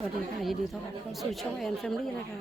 สวัสดีค่ะยินดีต้อนรับเข้าสู่ช่องแอนแฟมิลี่นะคะ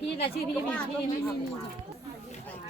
พี่รายชื่อพี่มีพี่ไม่มี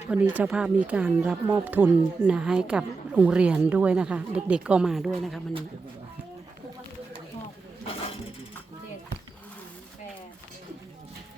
วันนี้เจ้าภาพมีการรับมอบทุนนะให้กับโรงเรียนด้วยนะคะ เด็กๆก็มาด้วยนะคะวันนี้เจ็ดแปด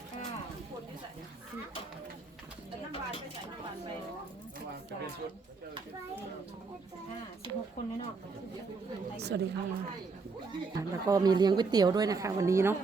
เก้าห้าสิบหกคนแน่นอนสวัสดีค่ะ แล้วก็มีเลี้ยงก๋วยเตี๋ยวด้วยนะคะ วันนี้เนาะ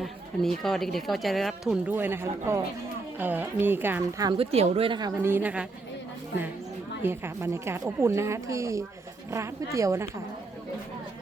นะวันนี้ก็เด็กๆก็จะได้รับทุนด้วยนะคะ แล้วก็มีการทานก๋วยเตี๋ยวด้วยนะคะ วันนี้นะคะนะนี่ค่ะบรรยากาศอบอุ่นนะคะที่ร้านก๋วยเตี๋ยวนะคะ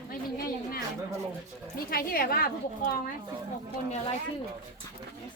ไม่มีแม่ยังหน้ามีใครที่แบบว่าผู้ปกครองไหมสิบหกคนเนี่ยรายชื่อ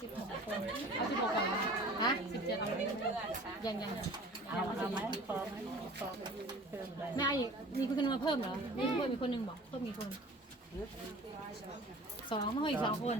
สิบหกคนเอาสิบหกก่อนนะฮะสิบเจ็ดยังยังเอาเอาไหมพอไหมพอม อาอีกมีคนมาเพิ่มเหรอมีเพิ่มมีคนหนึ่งบอกเพิ่มมีคนสองเพิ่มอีกสองคน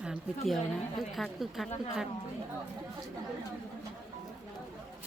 ทานก๋วยเตี๋ยวนะคึกคักคึกคักคึกคัก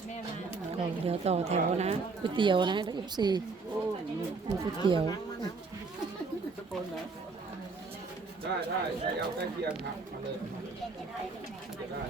แม่มาก็เดี๋ยวต่อแถวนะก๋วยเตี๋ยวนะเอฟซีมีก๋วยเตี๋ยวได้ได้ได้เอาใกล้เคียงครับมาเลยจะได้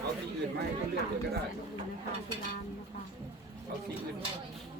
เอาสีอื่นไหมก็เลือกเลยก็ได้ เอาสีอื่น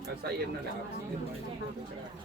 กับไซเอ็นนั่นแหละครับสีอื่นไหมก็เลือกเลยก็ได้ครับ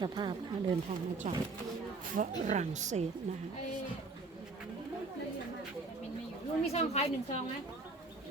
สภาพนะเดินทางมาจากฝรั่งเศสนะคะลุงมีซองขายหนึ่งซองไหม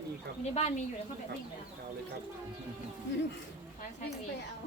นี่ครับอยู่ในบ้านมีอยู่แล้วเขาแบบปิ้งเอาเลยครับใช้ใช้เองแล้ว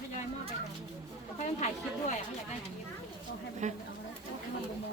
ทยอยมอบไปก่อนเขาต้องถ่ายคลิปด้วยเขาอยากได้คลิป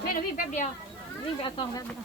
แม่หนูวิ่งแป๊บเดียววิ่งไปเอาซองแป๊บเดียว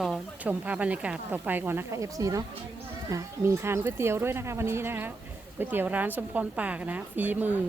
ก็ชมภาพบรรยากาศต่อไปก่อนนะคะ FC เนาะนะมีทานก๋วยเตี๋ยวด้วยนะคะวันนี้นะคะก๋วยเตี๋ยวร้านสมพรปากนะฝีมือ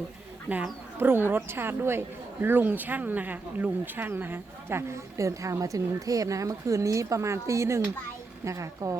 นะปรุงรสชาติด้วยลุงช่างนะคะลุงช่างนะคะจะเดินทางมาถึงกรุงเทพนะคะเมื่อคืนนี้ประมาณตีหนึ่งนะคะก็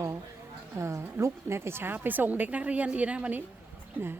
ลุกในแต่เช้าไปส่งเด็กนักเรียนอีกนะวันนี้นะ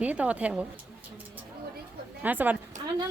นี่ต่อแถวสวัสดี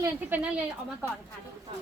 เรียนที่เป็นนักเรียนออกมาก่อนค่ะทุกคน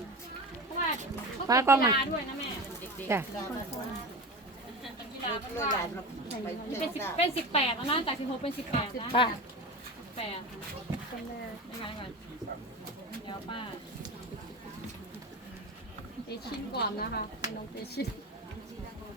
เพราะว่าเขาป้าเป็นกล้องกีมาฬาด้วยนะแม่จ้ะกีฬาเพราะว่าเป็นสิบเป็นสิบแปดแล้วนะจากสิบหกเป็นสิบแปดนะป้าแปดไม่ไงก่อนเดี๋ยวป้าเตชินก่อนนะคะเป็นน้องเตชิน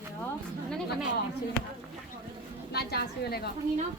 เดี๋ยวนั่นนี่ก็แม่ชื่อนาจาชื่ออะไรก่อนคนนี้เนาะ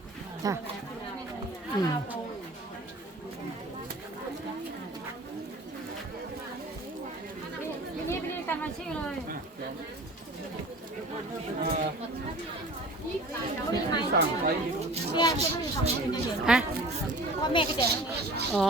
จ้ะ อืมทีนี้ไม่ กันมชื่อเลยฮะว่าแม่ก็เจออ๋อ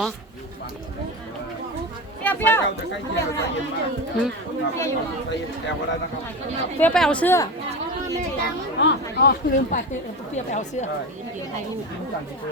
เปรี้ยเปรี้ยวเปรี้ยไปเอาเสื้ออ๋อลืมไปเปรี้ยไปเอาเสื้อ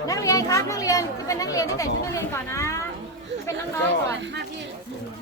นักเรียนครับนักเรียนจะเป็นนักเรียนที่ใส่ชุดนักเรียนก่อนนะ เป็นน้องๆก่อนมาพี่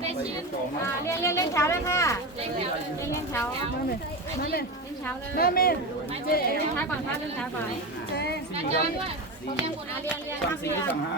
เรียนชิ้นอ่าเรียนเรียนเรียนเช้าเลยค่ะเรียนเรียนเรียนเช้ามาเลยมาเลยเรียนเช้าเลยมาเลยเรียนเช้าก่อนครับเรียนเช้าก่อนเจ๊อาจารย์ด้วยเรียนเรียนเรียนสั่งสี่หรือสั่งห้า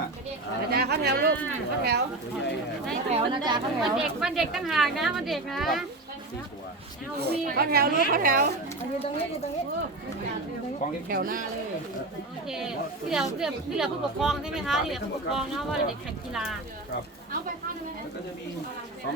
อาจารย์เข้าแถวลูกเข้าแถวให้แถวนะจ๊ะเข้าแถววันเด็กวันเด็กตั้งหากนะวันเด็กนะเอามีเข้าแถวลูกเข้าแถวของเล็กแถวหน้าเลยโอเคที่เหลือที่เหลือที่เหลือผู้ปกครองใช่ไหมคะที่เหลือผู้ปกครองเนาะว่าเด็กแข่งกีฬาครับก็จะมีของ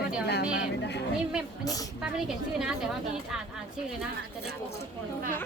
ก็เดี๋ยวแม่นี่แม่อันนี้ป้าไม่ได้เขียนชื่อนะ แต่ว่าพี่อ่านอ่านชื่อเลยนะจะได้ครบทุกคนค่ะ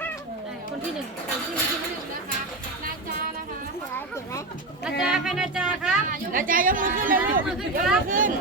คนที่หนึ่งคนที่ที่หนึ่งนะคะนาจานะคะนาจาใครนาจาครับอาจารย์ยกมือขึ้นเลยลูกขึ้นครับขึ้นเดี๋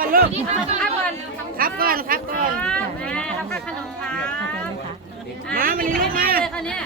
ก่อนลูกครับก่อนครับก่อนครับก่อนแม่รับค่าขนมค่ะมามันนี่ลูกมาเลยค่ะเนี่ย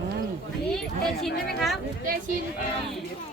อืมอันนี้เตชินใช่ไหมครับเตชิน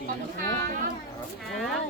ขอบคุณครับ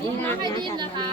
นี่น้องไอดินนะคะ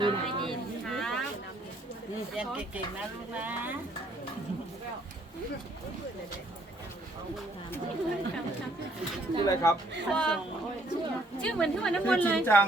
น้องไอดินครับเรียนเก่งๆนะลูกนะ ที่อะไรครับชื่อเหมือนที่เหมือนน้ำมชื่อนต์จเลริย งจัง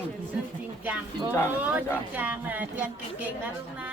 จริงจังจริงโอ้จังจริงจังนะเรียนเก่งๆนะลูกนะ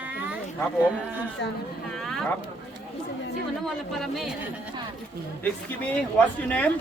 ครับผม ครับครับชื่อเหมือนน้ำมันต์ปรเมศ Excuse me what's your name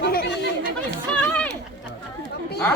ไม่ใช่ฮะ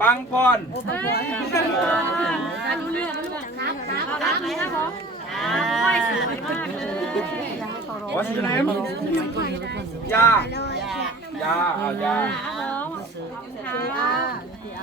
ปังพรการดูเรื่องครับครับครับครับผมไม่สวยมากเลย What's your name ยายาเอายา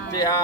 เจีอา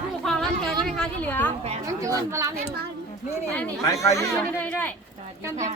ผู้ปกครองรับเชิญใช่ไหมคะที่เหลือน้องจูนมารับเองนี่นี่ไหนใครที่ยังนี่ด้วยด้วยกัมพู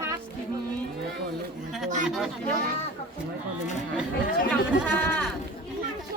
ชา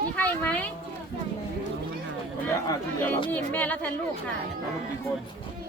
มีใครอีกไหม คนนี้อะที่เหลือเรานี่แม่และแทนลูกค่ะทั้งหมดกี่คน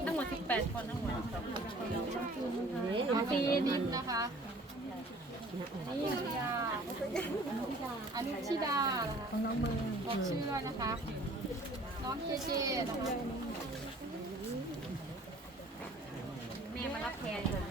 ทั้งหมด 18 คนทั้งหมดปีนนะคะนี่อนุญาอนุชิดานะคะน้องมือบอกชื่อด้วยนะคะ น้องเจเจนะคะแม่มารับแทนค่ะ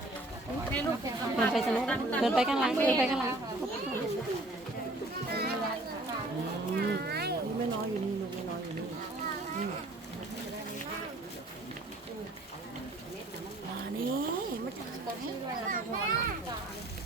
แม่ลูกแทนเดินไปทางโน้นเดินไปข้างหลังเดินไปข้างหลัง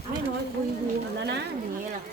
ไม่น้อยคุยดูแล้วนะอย่างนี้ล่ะ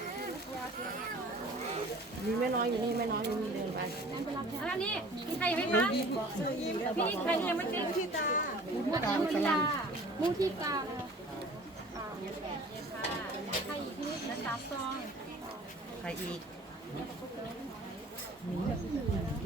มีไม่น้อยอยู่นี่ไม่น้อยอยู่นี่เดินไปแล้วนี่มีใครไหมคะพี่ใครยังไม่ติดมุทิตามุทิตามุทิตาใครอีกที่นะสามซองใครอีก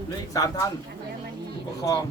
เหลืออีกสามท่านผู้ปกครอง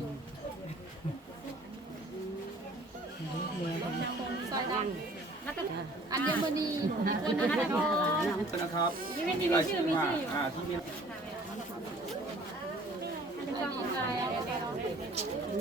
ซอยดัง อัญมณีคนนัทพรนะครับมีมีมีมีรายชื่ชื่ออมีมาชื่ออยู่อ่าที่มีเป็นจองของใคร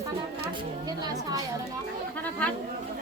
ธนพัฒน์เพชรราชายอะไรเนาะธนพัฒน์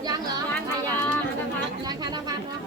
ยังเหรอยังค่ะยังธนพัฒน์ยังธนพัฒน์เนาะ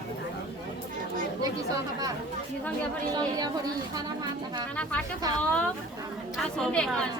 ยังกี่ซองครับป้ามีซองเดียวพอดีซองเดียวพอดีธนพัฒน์นะคะธนพัฒน์ก็สองเอาสูงเด็กก่อน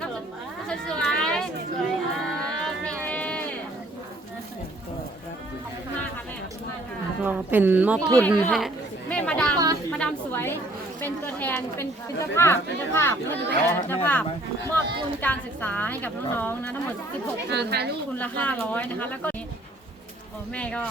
ก็สวยสวยโอเค ขอบคุณมากค่ะแม่ขอบคุณมากค่ะก็เป็นมอบทุนฮะแม่มาดามมาดามสวยเป็นตัวแทนเป็นเป็นเจ้าภาพเป็นเจ้าภาพไม่ใช่เป็นเจ้าภาพมอบทุนการศึกษาให้กับน้องๆนะทั้งหมด 16ทุนทุนละ 500 นะคะ แล้วก็โอ้แม่ก็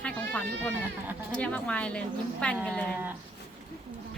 ให้ของขวัญทุกคนเยอะมากมายเลยยิ้มแป้นกันเลย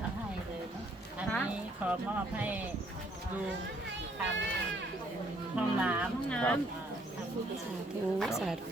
เอาให้เลยอันนี้ขอมอบให้ดูทำห้องน้ำห้องน้ โอ้สาธุ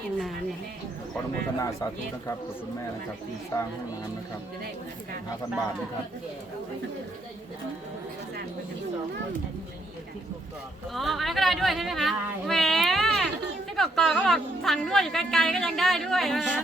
ห้องน้ำนะขออนุโมทนาสาธุนะครับกับคุณแม่นะครับที่สร้างห้องน้ำนะครับ5,000 บาทนะครับำอ๋ออันนั้นก็ได้ด้วยใช่ไหมคะแหมที่กอกๆก็บอกสั่งด้วยอยู่ไกลๆก็ยังได้ด้วยนะ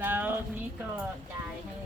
แล้วนี้ก็จ่ายให้ย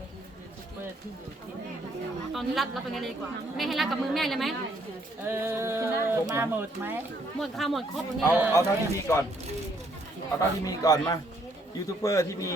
ูทูบ เบอร์ที่อยู่ที่นี่ตอนนี้รับรับตรงนี้เลยดีกว่าแม่ให้รับกับมือแม่เลยไหมเออมาหมดไหมหมดค่ะหมดครบตรงนี้เอาเลยเอาเท่าที่มีก่อน เอาเท่าที่มีก่อนมายูทูบเบอร์ที่มี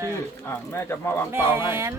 ชื่ออ่าแม่จะมอบวางแมเปาให้น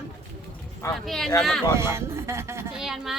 อะแอนมาก่อนมาเจนมา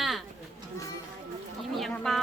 นี่มีอังเปา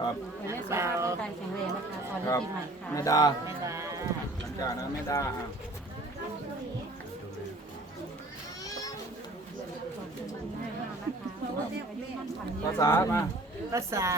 ครับแม่สุขภาพร่างกายแข็งแรงนะคะตอนคนี้รับปีใหม่ค่ะ แม่ดาไม่ได้หลังจากนั้นแม่ดาอะ ภาษามา ภาษา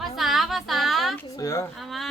ภาษาภาษาเสือเอามา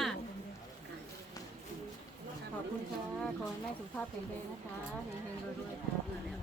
ขอบคุณค่ะขอให้แม่สุขภาพแข็งแรงนะคะเฮงๆรวยๆค่ะ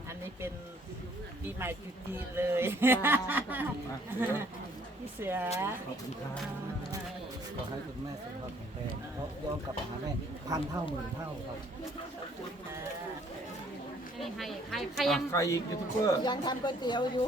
อันนี้เป็นปีใหม่จุดจีนเลยมาเสือพี่เสือขอบคุณครับขอให้คุณแม่สุขภาพแข็งแรงเพราะย้อนกลับมาหาแม่พันเท่าหมื่นเท่าครับนี่ใครใครใครยัอะงใครอีกยูทูบเบอร์ยังทำก๋วยเตี๋ยวอยู่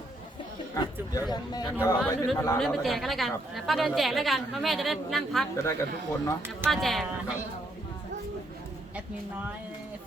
อะเดี๋ยวงั้นก็เอาไปเป็นภาระเดินเราไปแจกกันแล้วกันครับเดี๋ยวป้าเดินแจกแล้วกันเพราะแม่จะได้นั่งพักจะได้กันทุกคนเนาะ เดี๋ยวป้าแจกแอดมินน้อย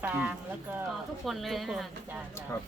ฟางแล้วก็ต่อทุกคนเลยทุกนะคนคะจ้าจ้าครับ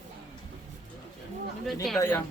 เดินทีแจนี้กได้ยัง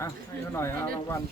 อะนี่หน่อยอะรางวัล